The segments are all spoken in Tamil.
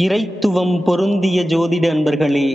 இறைத்துவம் பொருந்திய ஜோதிட அன்பர்களே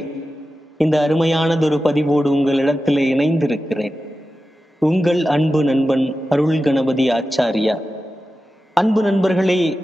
இந்த அருமையானதொரு பதிவோடு உங்களிடத்தில் இணைந்திருக்கிறேன். உங்கள் அன்பு நண்பன் அருள் கணபதி ஆச்சாரியா. அன்பு நண்பர்களே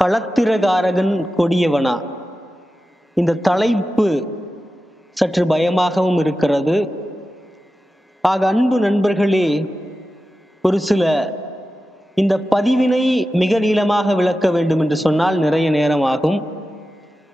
களத்திரகாரகன் கொடியவனா. இந்த தலைப்பு சற்று பயமாகவும் இருக்கிறது. ஆக அன்பு நண்பர்களே ஒரு சில இந்த பதிவினை மிக நீளமாக விளக்க வேண்டும் என்று சொன்னால் நிறைய நேரம் ஆகும்.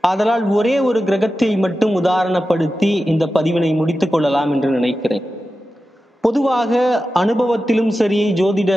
ஆதலால் ஒரே ஒரு கிரகத்தை மட்டும் உதாரணப்படுத்தி இந்த பதிவினை முடித்துக் கொள்ளலாம் என்று நினைக்கிறேன். பொதுவாக அனுபவத்திலும் சரி ஜோதிட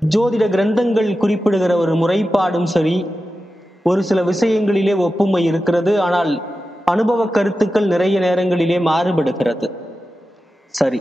ஜோதிட கிரந்தங்கள் குறிப்பிடுகிற ஒரு முறைப்பாடும் சரி ஒரு சில விஷயங்களிலே ஒப்புமை இருக்கிறது. ஆனால் அனுபவ கருத்துக்கள் நிறைய நேரங்களிலே மாறுபடுகிறது. சரி.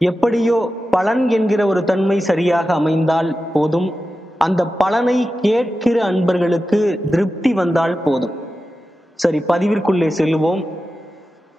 எப்படியோ பலன் என்கிற ஒரு தன்மை சரியாக அமைந்தால் போதும். அந்த பலனை கேட்கிற அன்பர்களுக்கு திருப்தி வந்தால் போதும். சரி பதிவிற்குள்ளே செல்வோம்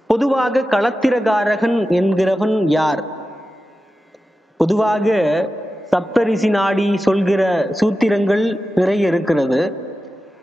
பொதுவாக களத்திரகாரகன் என்கிறவன் யார்? பொதுவாக சப்தரிசி நாடி சொல்கிற சூத்திரங்கள் நிறைய இருக்கிறது.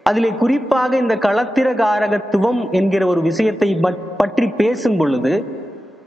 அதில் குறிப்பாக இந்த களத்திரகாரகத்துவம் என்கிற ஒரு விஷயத்தை பற்றி பேசும் பொழுது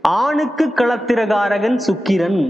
ஆணுக்கு களத்திரகாரகன் சுக்கிரன்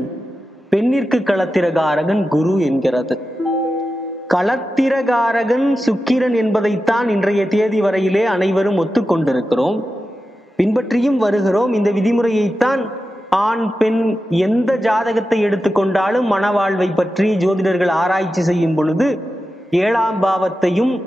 பெண்ணிற்கு களத்திரகாரகன் குரு என்கிறது. களத்திரகாரகன் சுக்கிரன் என்பதைத்தான் இன்றைய தேதி வரையிலே அனைவரும் ஒத்துக்கொண்டிருக்கிறோம். பின்பற்றியும் வருகிறோம். இந்த விதிமுறையைத்தான் ஆண் பெண் எந்த ஜாதகத்தை எடுத்துக்கொண்டாலும் மனவாழ்வை பற்றி ஜோதிடர்கள் ஆராய்ச்சி செய்யும் பொழுது ஏழாம் பாவத்தையும்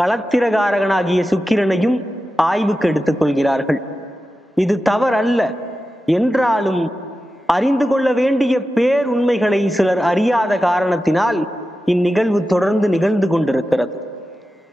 களத்திரகாரகனாகிய சுக்கிரனையும் ஆய்வுக்கு எடுத்துக்கொள்கிறார்கள் இது தவறல்ல. என்றாலும் அறிந்து கொள்ள வேண்டிய பேருண்மைகளை சிலர் அறியாத காரணத்தினால் இந்நிகழ்வு தொடர்ந்து நிகழ்ந்து கொண்டிருக்கிறது.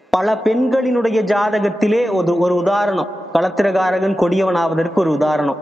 பல பெண்களினுடைய ஜாதகத்திலே ஒரு ஒரு உதாரணம். களத்திரகாரகன் கொடியவனாவதற்கு ஒரு உதாரணம்.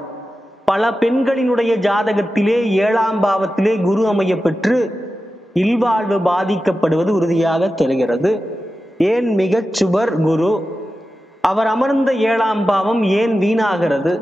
பல பெண்களினுடைய ஜாதகத்திலே ஏழாம் பாவத்திலே குரு அமைய பெற்று இல்வாழ்வு பாதிக்கப்படுவது உறுதியாக தெரிகிறது. ஏன் மிகச் சுபர் குரு? அவர் அமர்ந்த ஏழாம் பாவம் ஏன் வீணாகிறது?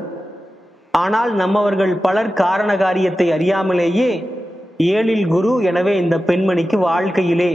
ஆனால் நம்மவர்கள் பலர் காரண காரியத்தை அறியாமலேயே ஏழில் குரு எனவே இந்த பெண்மணிக்கு வாழ்க்கையிலே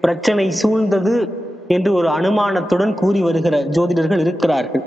பிரச்சனை சூழ்ந்தது என்று ஒரு அனுமானத்துடன் கூறி வருகிற ஜோதிடர்கள் இருக்கிறார்கள்.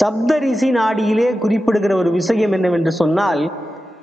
சப்தரிசி நாடியிலே குறிப்பிடுகிற ஒரு விஷயம் என்னவென்று சொன்னால்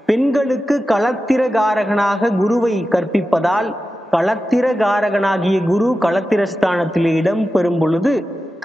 பெண்களுக்கு களத்திரகாரகனாக குருவை கற்பிப்பதால் களத்திரகாரகனாகிய குரு களத்திரஸ்தானத்திலே இடம் பெறும் பொழுது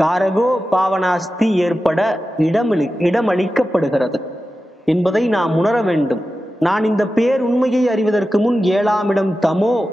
காரகோ பாவனாஸ்தி ஏற்பட இடமளி இடமளிக்கப்படுகிறது என்பதை நாம் உணர வேண்டும். நான் இந்த பேர் உண்மையை அறிவதற்கு முன் ஏழாம் இடம் தமோ.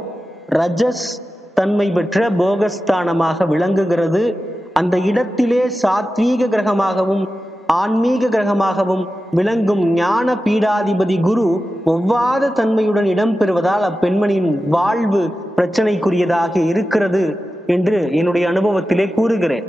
ரஜஸ் தன்மை பெற்ற போகஸ்தானமாக விளங்குகிறது. அந்த இடத்திலே சாத்வீக கிரகமாகவும் ஆன்மீக கிரகமாகவும் விளங்கும் ஞான பீடாதிபதி குரு ஒவ்வாத தன்மையுடன் இடம்பெறுவதால் அப்பெண்மணியின் வாழ்வு பிரச்சனைக்குரியதாக இருக்கிறது என்று என்னுடைய அனுபவத்திலே கூறுகிறேன்.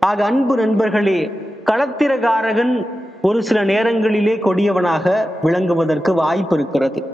ஆக அன்பு நண்பர்களே களத்திரகாரகன் ஒரு சில நேரங்களிலே கொடியவனாக விளங்குவதற்கு வாய்ப்பு இருக்கிறது.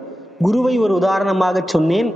குருவை ஒரு உதாரணமாக சொன்னேன்.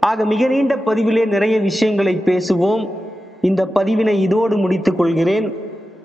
ஆக மிக நீண்ட பதிவிலே நிறைய விஷயங்களை பேசுவோம். இந்த பதிவினை இதோடு முடித்துக் கொள்கிறேன்.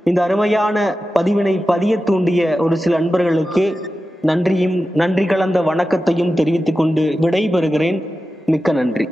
இந்த அருமையான பதிவினை பதிய தூண்டிய ஒரு சில அன்பர்களுக்கு நன்றியும் நன்றி கலந்த வணக்கத்தையும் தெரிவித்துக் கொண்டு விடைபெறுகிறேன். மிக்க நன்றி.